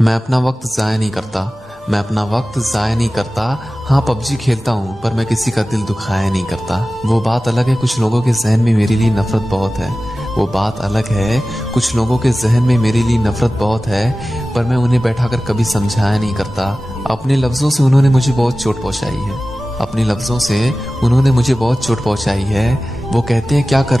मैं अपना वक्त ज़ाया नहीं करता। मैं अपना वक्त ज़ाया नहीं करता। हाँ पबजी खेलता हूँ, पर मैं किसी का दिल दुखाया नहीं करता। वो बात अलग है, कुछ लोगों के जहन में मेरे लिए नफरत बहुत है। वो बात अलग है, कुछ लोगों के जहन में मेरे लिए नफरत बहुत है, पर मैं उन्हें बैठाकर कभी समझाया नहीं करता। अपने लफ्जों से उन्होंने मुझे बहुत चोट पहुंचाई है। अपने लफ्जों से उन्होंने मुझे बहुत चोट पहुंचाई है। वो कहते हैं, क्या कर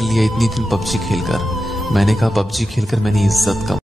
लिया इतनी दिन पबजी खेलकर? मैंने कहा, पबजी खेलकर मैंने इज़्ज़त कम